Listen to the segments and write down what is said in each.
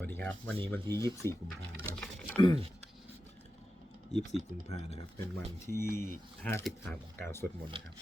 สวัสดีครับ วันนี้วันที่ยี่สิบสี่กุมภาครับยี่สิบสี่กุมภานะครับ เป็นวันที่ห้าสิบสามของการสวดมนต์นะครับ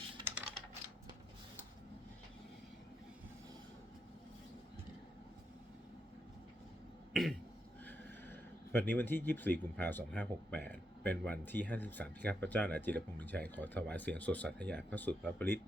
วันนี้วันที่ยี่สิบสี่กุมภาสองห้าหกแปดเป็นวันที่ห้าสิบสามที่ข้าพเจ้านาจิรพงษ์ลิชัยขอถวายเสียงสดสัตยายพระสุตรพระปริต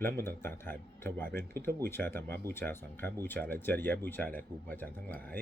และมนต์ต่างๆถ่ายถวายเป็นพุทธบูชาธรรมบูชาสังฆบูชาและจริยบูชาแด่ครูบาอาจารย์ทั้งหลาย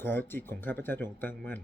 ขอจิตของข้าพเจ้าจงตั้งมั่น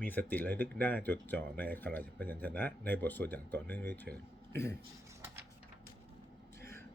มีสติระลึกได้จดจ่อในอักขระพยัญชนะ ในบทสวดอย่างต่อเนื่องด้วยเชิญ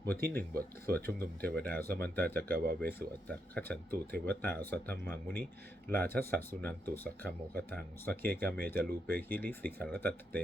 บทที่หนึ่งบทสวดชุมนุมเทวดา สมันตาจักรวาเวสุอัตตะขฉันตุเทวตาสัทธมังมุนิ ราชสัสสุนันตุสักขโมกตังสกเคกาเมจลูเปคิลิสิขารตัตเต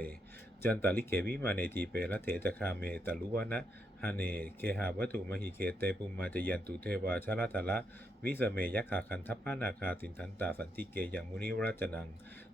จันตาลิเกวิมาเนทีเประเถตคาเมตลุวนะฮาเนเคหาวัตุมหิเคเตปุมมาจยันตุเทวาชาลตละวิสเมยขาคันทัพพานาคาตินทันตาสันติเกยังมุนิวราจนัง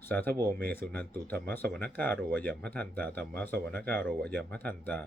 สาธโวเมสุนันตุธรรมสวรรคาโรวยัมพทันตาธรรมสวรรคาโรวยัมพทันตา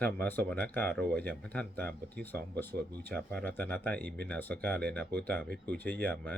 ธรรมสวรรคาโรวยัมพทันตาบทที่สองบทสวดบูชาพระรัตนตรัยอิมินาสกาเลนะพุทธาภิปูชยามะ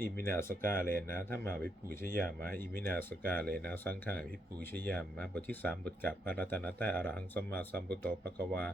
อิมินาสกาเลนะธรรมาภิปูชยามะอิมินาสกาเลนะสังฆาภิปูชยามะบทที่สามบทกับพระรัตนตรัยอรหังสัมมาสัมพุทโธภควา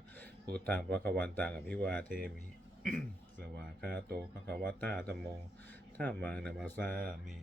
พุทธังภควันตังอภิวาเทมิ สวากขาโตภควตาธมโมธัมมังนามาสามิ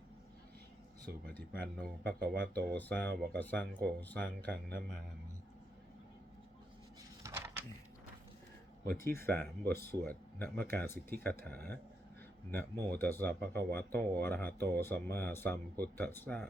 สุปฏิปันโนภะคะวะโตสาวกสังโฆสังฆังนามามิบทที่สามบทสวดนมกาสิทธิคาถานะโมตัสสะภะคะวะโตอะระหะโตสัมมาสัมพุทธัสสะ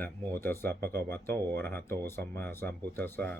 นะโมตัสสะภะคะวะโตอะระหะโตสัมมาสัมพุทธัสสะ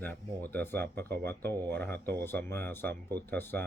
นะโมตัสสะภะคะวะโตอะระหะโตสัมมาสัมพุทธัสสะ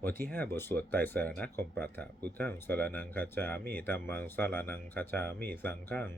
บทที่ 5 บทสวดไตรสรณคมปราถะพุทธังสรนังคาจามิธัมมังสรนังคาจามิสังฆัง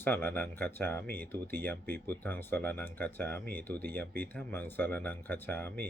สรนังคาจามิทุติยมปีพุทธังสรนังคาจามิทุติยมปีธัมมังสรนังคาจามิ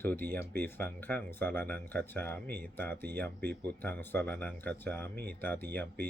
ทุติยมปีสังฆังสรนังคาจามิตาติยมปีพุทธังสรนังคาจามิตาติยมปี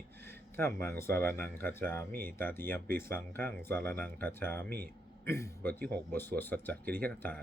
ธัมมังสารนังคาจามิตาติยมปีสังฆังสารนังคาจามิบทที่ 6 บทสวดสัจจกิริยคาถา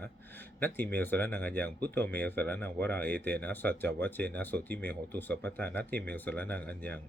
นัตติเมสรนังอัญญังพุทโธเมสรนังวรังเอเตนะสัจจวัชเชนะโสติเมโหตุสัพพทานัตติเมสรนังอัญญัง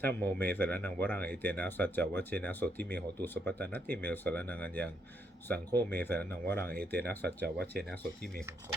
ธัมโมเมสรนังวรังเอเตนะสัจจวัชเชนะโสติเมโหตุสัพพทานัตติเมสรนังอัญญังสังโฆเมสรนังวรังเอเตนะสัจจวัชเชนะโสติเมโหตุ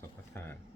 สัพพทา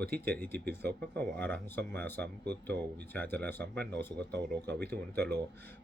บทที่ 7 อิติปิโสพระกวะอรังสัมมาสัมพุทโธวิชาจารสัมปันโนสุกโตโลกวิทูนตโล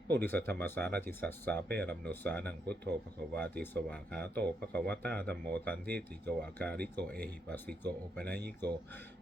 โอริสัทธรรมสาราจิสัสสาเพรัมโนสานังพุทโธภควาติสวาขาโตภควตาธรรมโมตันที่ติกวาการิโกเอหิปัสสิโกโอปนายิโก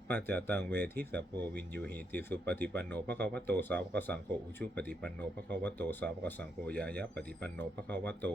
ปัจจตังเวทิสัพโพวินยูหิติสุปฏิปันโนภควโตสาวกสังโฆอุชุปฏิปันโนภควโตสาวกสังโฆยายะปฏิปันโนภควโต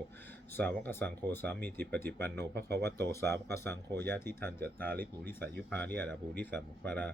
สาวกสังโฆสามีติปฏิปันโนภควโตสาวกสังโฆยะทิทันจตาลิปุริสายุพาลิอาดาปุริสามุปารา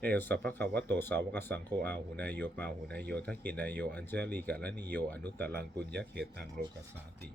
เอลสัพพะคะวโตสาวกสังโฆอาหุนายโยปาหุนายโยทักขินายโยอัญเชลีกะละนิโยอนุตตรังปุญญเขตังโลกัสสาติ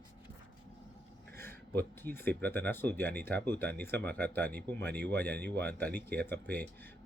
บทที่สิบรัตนสูตรยานิทัปุตานิสมาคาตานิผู้มานิวายานิวานตาลิเกสเพ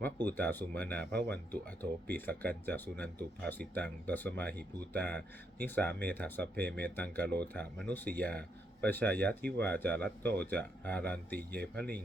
วะปูตาสุมานาพระวันตุอโทปิสกันจาสุนันตุภาสิตังตัสมาหิปูตา นิสาเมธาสเพเมตังกะโลธามนุสยาประชายะทิวาจารัตโตจะอารันติเยพลิง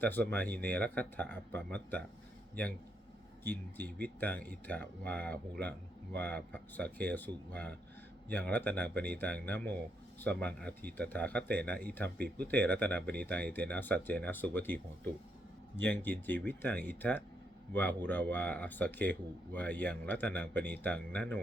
ตัสมาหิเนรคัตถาอัปปมัตตะยังกินจีวิตตังอิทาวาหูรังวาภสะเคสุวายังรัตนังปณิตังนะโม สมังอาทิตถาคเตนะอิธรรมปิพุเตรัตนังปณิตังอิเตนะสัจเจนะสุวติโหตุ ยังกินจีวิตตังอิทะวาหุราวาอัสเคหุวายังรัตนังปณิตังนโน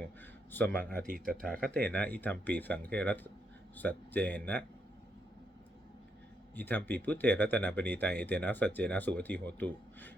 สมังอาทิตถาคเตนะอิธรรมปิสังเครัตสัจเจนะ อิทัมปิพุเตรัตนาปณิตังเอเตนะสัจเจนะสุวติโหตุ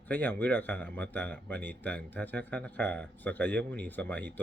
ขยังวิราคังอมตังปณิตังทัชชคะนาคาสกายมุนีสมาหิโต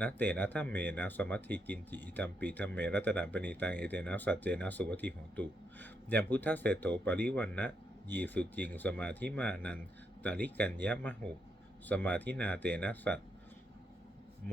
นะเตนะทัมเมนะสมัติกินจิอิทัมปิทัมเมรัตนาปณิตังเอเตนะสัจเจนะสุวติโหตุยัมพุทธเสโตปริวันนะยีสุจิงสมาธิมานันตาลิกัญญมหุ สมาธินาเตนะสัตโม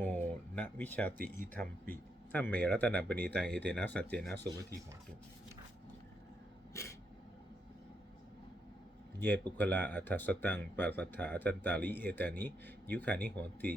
นะวิชาติอิทัมปิทัมเมรัตนาปณิตังเอเตนะสัจเจนะสุวติโหตุ เยปุคลาอัฏฐสตังปัสสัทธาจันตาลิเอตานิ ยุคานิโหติ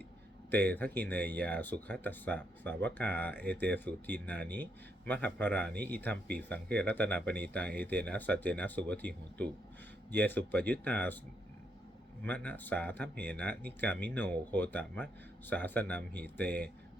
เตทักินเนยาสุขตัสสะสาวกา เอเตสุตินานิ มหพรานิอิทัมปีสังเกรัตนาปณิตังเอเตนะสัจเจนะสุวติโหตุ เยสุปยุตตามณสาทัพเหนะ นิกามิโนโคตามะสาสนัมหิเต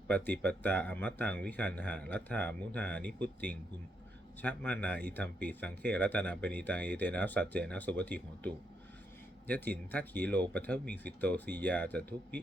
ปฏิปตาอมตังวิคันหารัฐามุนานิพุตติงกุม ชะมานาอิธรรมปีสังเครัตนาปณิตังเอเตนะสัจเจนะสุปฏิโหตุยะถินทักขีโลปัทวิงสิโตสียาจะทุพิ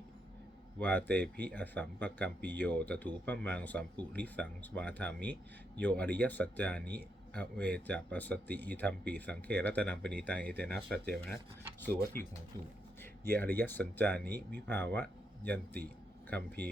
วาเตพิอสัมปกัมปิโยตถูปะมังสัมปุริสังสวาธามิ โยอริยสัจจานิ อเวจะปสติอิธรรมปีสังเครัตนังปณิตังเอเตนะสัจเจนะสุวัติโหตุเยอริยสัจจานิ วิภาวะยันติคัมภี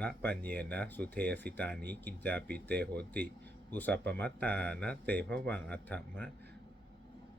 ระปัญเยนะ สุเทสิตานิกินจาปิเตโหติ ปุสัปปมัตตานะเตภวังอัตถมะ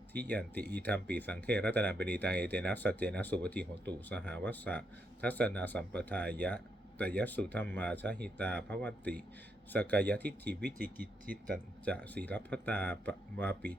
ทิยันติอีธรรมปีสังเครัตนาปณิตังเอเตนะสัจเจนะสุปฏิโหตุ สหวัสสะทัศนาสัมปทายะตยสุธรรมาชหิตาภวติ สกายทิฏฐิวิจิกิจทิตันจะศีลพตาปวาปิ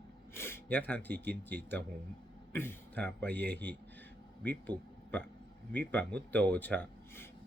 ยะทันทีกินจิตตหุมทาปเยหิ วิปุปะวิปมุตโตชะ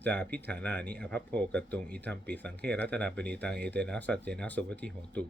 จาพิฐานานิอภัพโพกตุงอิธรรมปีสังเครัตนาปณิตังเอเตนะสัจเจนะสุปฏิโหตุ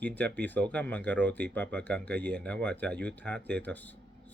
กินจะปิโสกัมมังกโรติปปะกังกเยนะวาจายุทธาเจต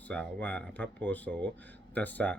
สาวาอภัพโพโสตัสสะ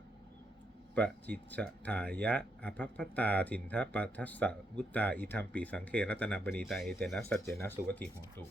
ปะจิตชถายะอภัพพตาถินทปัทัสสะวุตตาอิธรรมปีสังเครัตนาปณิตาเอเตนะสัจเจนะสุวติโหตุ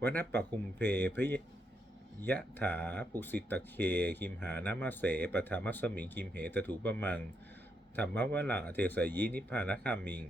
วนปะคุมเพพยะถาปุสิตะเคคิมหานามาเสปทามัสสมิงคิมเหตถูปะมัง ธรรมวลังอเทสยินิพพานคามิง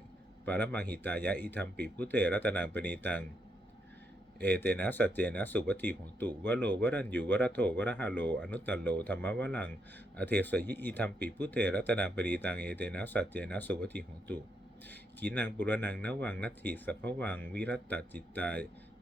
ปารมังหิตายะอิธรรมปิพุเตรัตนังปณิตัง เอเตนะสัจเจนะสุปฏิโหตุวโลวรัญยูวรโทวรหาโล อนุตตโลธรรมวลัง อเทสยิอิธรรมปิพุเตรัตนังปณิตัง เอเตนะสัจเจนะสุปฏิโหตุขีนังปุรนังนวังนัตถิสัพพวัง วิรัตตจิตตาย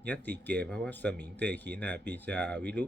ยติเกภวสมิงเตขีนาปีชาวิรุ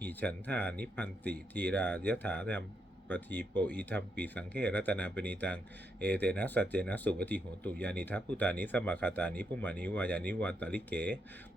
หิฉันธานิพันติทีรายถาธรรม ปทีโปอิธรรมปีสังเครัตนาปณิตัง เอเตนะสัจเจนะสุปฏิโหตุยานิทัพพุตานิสมาคาตานิพุมานิวายานิวันตาลิเก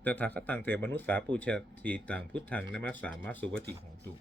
ตถาคตังเตมนุสสาปูชทีตังพุทธังนมัสสามาสุปฏิโหตุ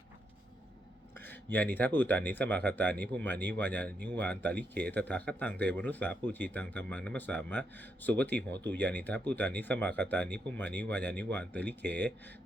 ยานิทัพพุตานิสมาคาตานิพุมานิวายานิวันตาลิเกตถาคตังเตมนุสสาปูชีตังธรรมังนมัสสามาสุปฏิโหตุยานิทัพพุตานิสมาคาตานิพุมานิวายานิวันตาลิเก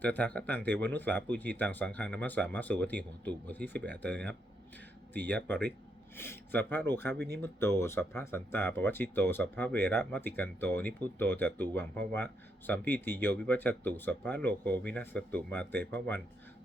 ตถาคตังเตมนุสสาปูชีตังสังฆังนมัสสามาสุปฏิโหตุบทที่สิบแปดนะครับ ติยปริตสัพพะโลคาวินิมุตโต สัพพะสันตาปวัชิโต สัพพะเวระมติกันโต นิพุตโตจตุวังพวะ สัมพีติโยวิวัชตุ สัพพะโลโกวินัสตุมาเตภวัน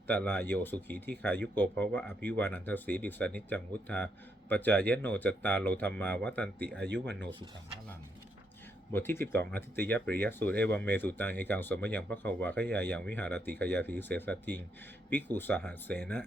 ตลายโยสุขีที่ขายุโกภวะอภิวานันทศีดิสานิจังวุธาปจายโนจตตาโลธรรมาวัตันติอายุวันโนสุขังพลัง บทที่ 12อาทิตยปริยสูตรเอวัมเมสุตังเอกังสมยังพระขวาขยายังวิหารติขยาธิเสสติงพิกุสหัสเสนะ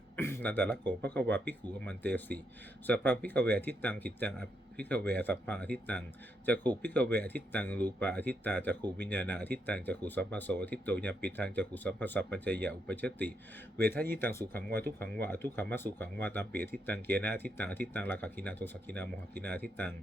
นันตละโกพระขวาพิกุอมันเตสีสัพพังพิกเวทิตังกิจจังอ พิกเวสัพพังอทิตังจักขุพิกเวอทิตังรูปาอทิตตาจักขุวิญญาณอทิตังจักขุสัพพะโสอทิตโตยามปิทังจักขุสัพพะสัพปัญจยาอุปชติ เวทยิตังสุขังวาทุกขังวาทุกขมัสุขังวาตามเปียทิตังเกนะอทิตังอทิตังราคาคินาโทสักินาโมหคินาอทิตัง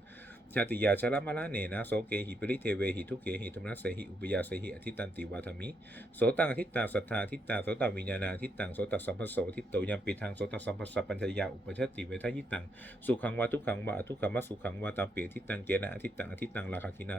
ชาติยาชลามะละเนนะโสเกหิปริเทเวหิทุเกหิธรรมนัสเสหิอุปยาเสหิอทิตันติวาธมิโสตังอทิตตาสัทธาอทิตาโสตวิญญาณาอทิตังโสตสัมปโสทิตโตยัมปิทังโสตสัมปสัพปัญญายาอุปชติเวทยิตังสุขังวาทุกขังวาทุกขมัสสุขังวาตามเปียทิตังเกนะอทิตังอทิตังราคาคินา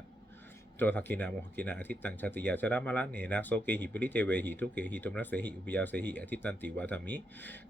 โจทักกินาโมหกินาอทิตังชาติยาชรามะละเนนะโสเกหิปริเทเวหิทุเกหิธรรมนัสเสหิอุปยาเสหิอทิตันติวาธมิ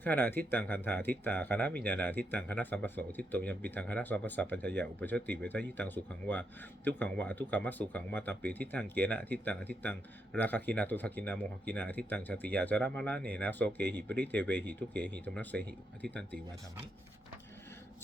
ขานาทิตตังคันธาทิตตาคณะวิญญาณาทิตตังคณะสัมปโสทิตโตยัมปิตังคณะสัมปสัพปัญญายาอุปชติเวทยิตังสุขังวาทุกขังวาทุกขมัสสุขังวาตัมปีทิตังเกนะอทิตตังอทิตังราคาคินาตุทกินาโมหกินาอทิตังชาติยาจารามะละเนนะโสเกหิปริเทเวหิทุเกหิธรรมนัสเสหิอทิตันติวาธรรมิ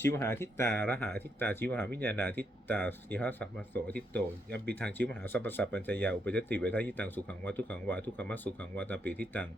ชิวหาทิตตาระหาทิตตาชิวหาวิญญาณาทิตตาสิหสัมปโสทิตโตยัมปิทางชิวหาสัพพสัพปัญญายาอุปจติเวทยิตังสุขังวาทุกขังวาทุกขมัสสุขังวาตาปีทิตัง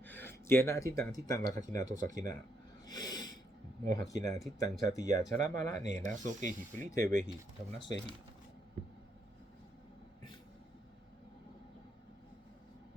เกณะทิตังทิตังราคคินาโทสักคินาโมหคินาทิตังชาติยาชรามาละเนนะโสเกหิปริเทเวหิธรรมนัสเสหิ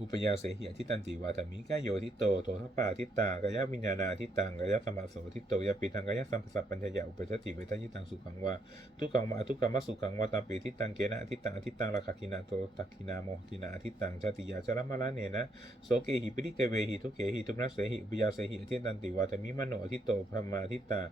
อุปยาเสหิอทิตันติวาตมิกาโยทิโตโททปาทิตากายวิญญาณาทิตังกายสมมาโสทิโตยาปิตังกายสัมปสัพปัญญายาอุปชติเวทยิตังสุขังวาทุกขังวาทุกขมัสสุขังวาตาปีทิตังเกนะทิตังอทิตังราคาคินาโตตักคินาโมหคินาอทิตังชาติยาชรมาละเนนะโสเกหิปริเตเวหิทุเกหิทุมนัสเสหิอุปยาเสหิอทิตันติวาตมิมโนอทิโตพรมาทิตา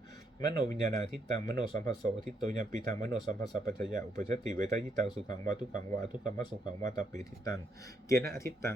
มโนวิญญาณาทิตังมโนสัมภโสทิโตยปิทังมโนสัมภสัพปัญญาอุปชติเวทยิตังสุขังวาทุกขังวาทุกขมัสุขังวาตาปีทิตังเกนะอทิตัง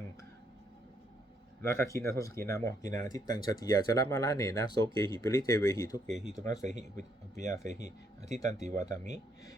ราคาคินาโทสกินาโมหกินาทิตังชติยาชละมาลาเนนะโสเกหิปริเทเวหิทุเกหิตุมะเสหิอุปยาเสหิอธิตันติวาทามิ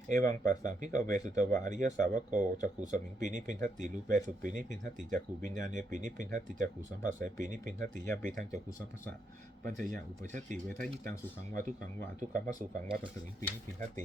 เอวังปัสสังพิกเวสุตวะอริยสาวโกจักขุสมิงปีนิพินทติรูเปสุปีนิพินทติจักขุวิญญาณเนปีนิพินทติจักขุสัมผัสสปีนิพินทติยามปีทางจักขุสัมผัสสะปัญจยาอุปชติเวทายิตังสุขังวาทุขังวาทุกขมสุขังวาตัสมิงปีนิพินทติ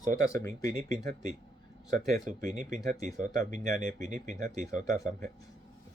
โสตสมิงปีนิพินทติ สเทสุปีนิปินทติโสตวิญญาณเนปีนิปินทติโสตสัมเพ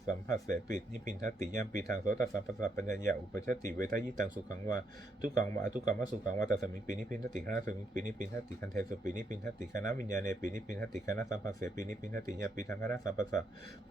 สัมผัสเสปิดนิพินทติยามปีทางโสตสัมปัสสะปัญญาอุปชติเวทยิตังสุขังวาทุกขังวะทุกขังวะสุขังวะตัสมิปีนิพินทติคณะสมิปีนิพินทติคันเทสุปีนิพินทติคณะวิญญาณเนปีนิพินทติคณะสัมปัสเสปีนิพินทติยามปีทางคณะสัมปัสสะ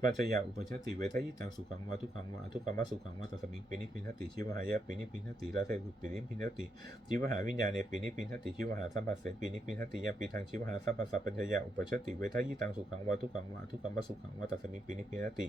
ปัญจยาอุปชติเวทยิตังสุขังวะทุกขังวะทุกขังวะสุขังวะตัสมิปีนิพินทติชิวหายะปีนิพินทติลาเทสุปีนิพินทติจิวหาวิญญาณเนปีนิพินทติชิวหาสัมปัสเสปีนิพินทติยามปีทางชิวหาสัมปัสสะปัญจยาอุปชติเวทยิตังสุขังวะทุกขังวะทุกขังวะสุขังวะตัสมิปีนิพินทติ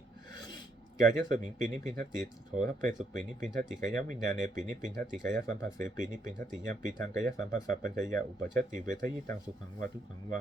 กายสมิงปีนิพินทติโถทัพเพสุปีนิพินทติกายวิญญาณเนปีนิพินทติกายสัมผัสเสปีนิพินทติยามปีทางกายสัมผัสสะปัญจยาอุปชติเวทยิตังสุขังวาทุกขังวา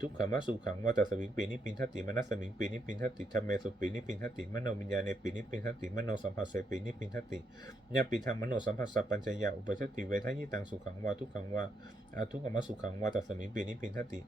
ทุกขมสุขังวาตัสมิงปีนิพินทติมนัสสมิงปีนิพินทติธรรมเมสุปีนิพินทติมโนวิญญาณเนปีนิพินทติมโนสัมผัสเสปีนิพินทติยามปีทางมโนสัมผัสสะปัญจยาอุปชติเวทยิตังสุขังวาทุกขังวาทุกขมสุขังวาตัสมิงปีนิพินทติ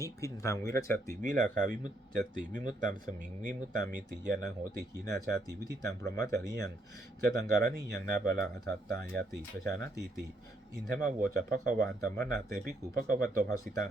นิพินทางวิรัชติวิราคาวิมุตจติวิมุตตามสมิงวิมุตตามิติยานังโหติขีนาชาติวิธิตังประมจริยังจตังการณิยังนาบาลังอัฏฐตายาติประชานาติติ อินทมะโวจะภควานตัมมนาเตปิกุภควโตภาสิตัง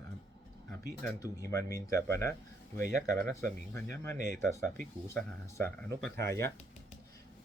อภินันตุอิมันมินจัปนะเวยการณสมิงพัญญมะเนตัสสะภิกขุสหาสะอนุปทายะ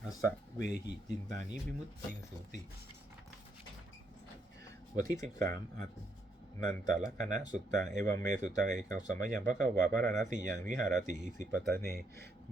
อสสะเวหิจินตานิวิมุตติงโสติบทที่สิบสามอัต นันตลักณะสุตตังเอวัมเมสุตตังเอกังสมยังพระกวาพระราติยังวิหารติอิสิปตะเน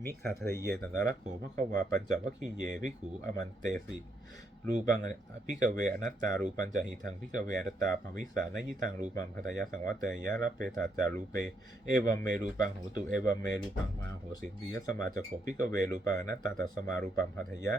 มิคาทะเยตันตรักโขพระกวาปัญจวัคคีเยภิขุอมันเตสิรูปังอภิกเวอนัตตารูปัญจหิทังภิกเวอนัตตาภวิสานยิตังรูปังพัทยาสังวัตเตยะรับเปตาจารูเป เอวัมเมรูปังโหตุเอวัมเมรูปังมาโหสินติยสมาจโขภิกเวรูปังอนัตตาตัสมารูปังพัทยะ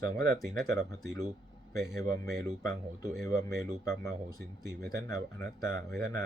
สังวัตตินัจจรพติรู เปเอวเมรูปังโหตุเอวเมรูปังมาโหสินติเวทนาอนัตตาเวทนา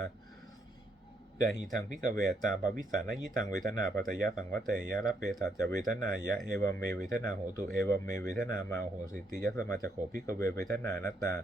จาหิทังพิกเวตาภวิสานยิตังเวทนาปัตยะสังวัตเตยะระเปตัจจะเวทนายะเอวัมเมเวทนาโหตุเอวัมเมเวทนามาโหสิติยัสมาจะโขพิกเวเวทนานัตตา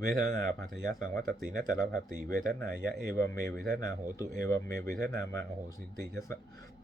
เวทนาปัตยะสังวัตตินัจจรพัตติเวทนายะเอวัมเมเวทนาโหตุเอวัมเมเวทนามาโหสิติยัส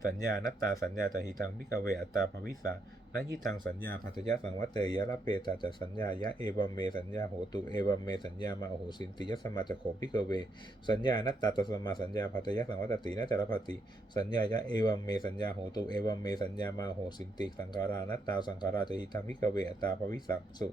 สัญญานัตตาสัญญาจาหิตังพิกเวอตตาภวิสา นยิตังสัญญาปัจจยสังวัตเตยะระเปตาจะสัญญายะเอวัมเมสัญญาโหตุเอวัมเมสัญญามาโหสินติยสมาจะโขพิกเว สัญญานัตตาตสมาสัญญาปัจจยสังวัตตินัจจรพติ สัญญายะเอวัมเมสัญญาโหตุเอวัมเมสัญญามาโหสินติสังขารานัตตาสังขาราจะหิตังพิกเวอัตตาภวิสังสุ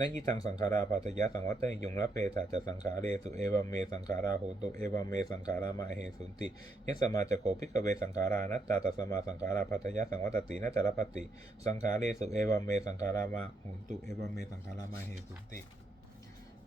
นยิตังสังขาราปัจจยสังวัตเตยุงระเปตาจะสังขาเรสุเอวัมเมสังขาราโหตุเอวัมเมสังขารามาเหสุนติยสมาจะโขพิกเวสังขารานัตตาตสมาสังขาราปัจจยสังวัตตินัจจรพติสัังขาเรสุเอวัมเมสังขารามาโหนตุเอวัมเมสังขารามาเหสุติ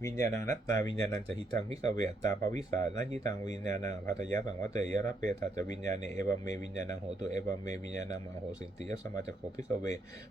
วิญญาณานัตตาวิญญาณันจะหิตังมิสเวตตาภวิสานัยิตังวิญญาณังพัทยาสังวัตเตยระเปตัจะวิญญาณเนเอวัมเมวิญญาณังโหตุเอวัมเมวิญญาณังมโหสินติยสมาจโคพิสเว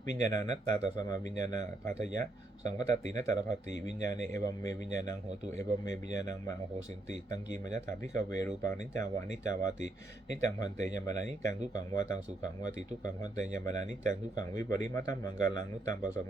วิญญาณานัตตาตัสมาวิญญาณพัทยะ สังวัตตินัตตรภัตติวิญญาณเนเอวัมเมวิญญาณังโหตุเอวัมเมวิญญาณังมโหสินติตังกีมัญญถาพิกเวรูปังนิจาวานิจาวาตินิจังพันเตยมนานิจังทุกขังวาตังสุขังวาติทุกขังพันเตยมนานิจังทุกขังวิปริมัตตังมังกาลังนุตังปัสสม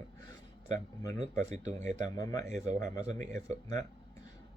สัมนุษย์ปสิตุงเอตังมะมะเอโสหามัสมิเอโสนะ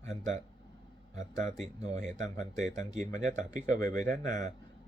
อันตะอัตตาติโนเหตังพันเตตังกินมัญญตาพิกเวเวทนา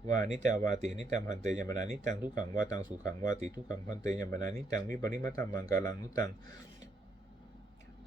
วานิจาวาตินิจังพันเตยมนานิจังทุกขังวาตังสุขังวาติทุกขังพันเตยมนานิจังวิปริมัตตังมังกาลังนุตัง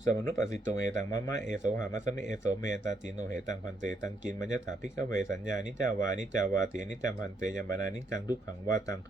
สมนุปัสิตโตเอตังมะมะเอโสหามัสมิเอโสเมตาติโนเหตังพันเตตังกินมัญญถาพิกเวสัญญานิจาวานิจาวาตินิจามพันเตยมานานิจังทุกขังวาตัง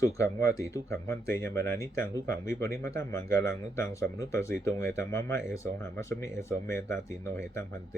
สุขังวาติทุกขังพันเตยมานานิจังทุกขังวิปริมัตตังมังกาลังนุตตังสมนุปัสิตโตเอตังมะมะเอโสหามัสมิเอโสเมตาติโนเหตังพันเต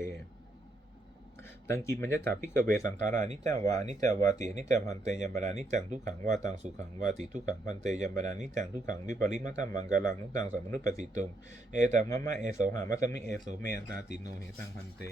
ตังกิมัญญตาพิกเวสังขารานิจจาวานิจจาวาตินิจจพันเตยมนานิจจังทุกขังวาตังสุขังวาติทุกขังพันเตยมนานิจจังทุกขังวิปริมัตมังกาลังนุตังสมนุปปสิตุงเอตังมะมะเอโสหามัสมิเอโสเมนตาติโนเหตังพันเต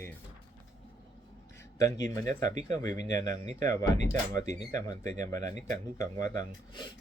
ตังกินมัญญสาพิกเววิญญาณังนิจาวานิจาวาตินิจจังพันเตยมนานิจังทุกขังวาตัง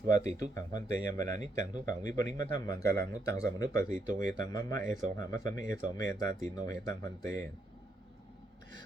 วาติทุกขังพันเตยมนานิจังทุกขังวิปริมัตตังมังกาลังนุตังสมนุปปสิตุงเอตังมะมะเอโสหามัสมิเอโสเมตาติโนเหตังพันเต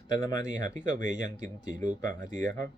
ตันมานีหาพิกเวยังกินจิรูปังอติยะครับ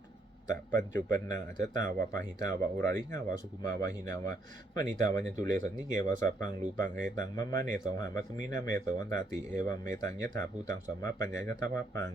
ตะปัญจุปันนาอัจตาวาปาหิตาวาอุราริกาวาสุขุมาวาหินาวามณิตาวัญญตุเลสันนิเกวาสัพพังรูปังเอตังมะมะเนสงหามัสมินาเมสวันตาติเอวังเมตังยะถาภูตังสัมมาปัญญายะทัพพพัง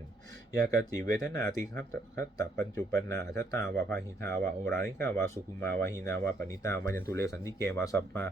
ยากจิเวทนาติคัตคัตตปัญจุปันนาอัจตาวาปาหิตาวาอุราริกาวาสุขุมาวาหินาวาปณิตาวัญญตุเลสันนิเกวาสัพพะ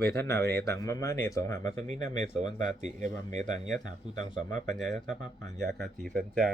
เวทนาเวเนตังมะมะเนโสหามัสมินาเมโสวันตาติเอวัมเมตังยะถาภูตังสัมมาปัญญายะทัพพปัญญากาจิสัญจา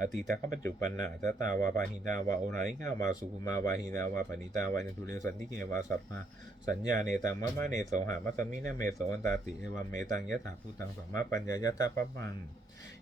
อติตาขปัจจุปันนาจตาวาปาหินาวาโอนาริกาวาสุขุมาวาหินาวาปณิตาวายันตุเรสันติเกวาสัพพะสัญญาเนตังมะมะเนโสหามัสมินาเมโสวันตาติเอวัมเมตังยะถาภูตังสัมมาปัญญายะทัพพปัง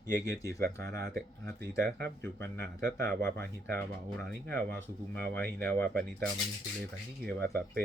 เยเกจิสังขาราเตอติตาครับจุปันนาทัตาวาปาหิตาวาโอรานิกาวาสุขุมาวาหินาวาปณิตามันิคุเลสันติเกวาสัพเพ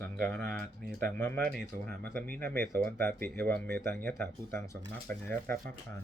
สังการาเนตังมะมะเนโสหามัสมินาเมโสวันตาติเอวัมเมตังยะถาภูตังสัมมาปัญญาทัพพพัง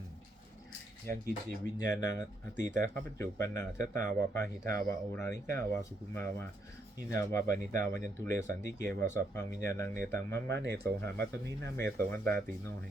ยังกินจิวิญญาณังอติตาครับจุปันนาชะตาวาพาหิตาวาโอราลิกาวาสุขุมาวานินาวาปณิตาวันยันตุเลสันติเกวาสัพพังวิญญาณังเนตังมะมะเนโสหามัสมินาเมโสวันตาติโนเห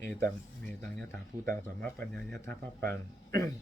เอตังเมตังยะถาภูตังสัมมาปัญญายะทัพพปัง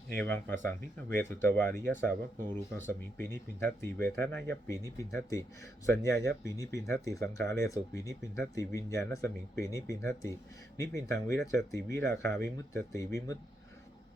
เอวังปัสสังพิกเวสุตวาริยสาวกโกรูปสมิงปีนิพินทัตติเวทนายปีนิพินทัตติ สัญญายปีนิพินทัตติสังขารเลสุปีนิพินทัตติวิญญาณสมิงปีนิพินทัตติ นิพินทางวิรัจติวิราคาวิมุตติวิมุต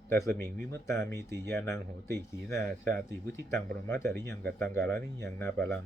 แต่สมิงวิมุตตามีติยานังโหติขีนาชาติวุธิตังปรมาจาริยังกัตังกาลนิยังนาปะลัง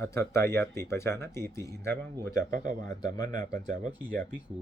อัตตายาติปชานติติอินทมังโวจากพระกวานตัมมนาปัญจวัคคียาภิกขุ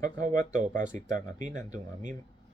พระควโตปาสิตังอภินันตุงอมิ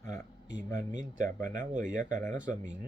อะอิมันมินจาปนะเวยยะการณสมิง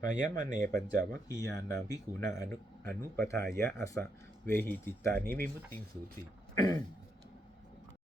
มายะมเนปัญจวัคคียานังพิขุนางอนุอนุปทายะอสะเวหิจิตตานิวิมุตติงสูติ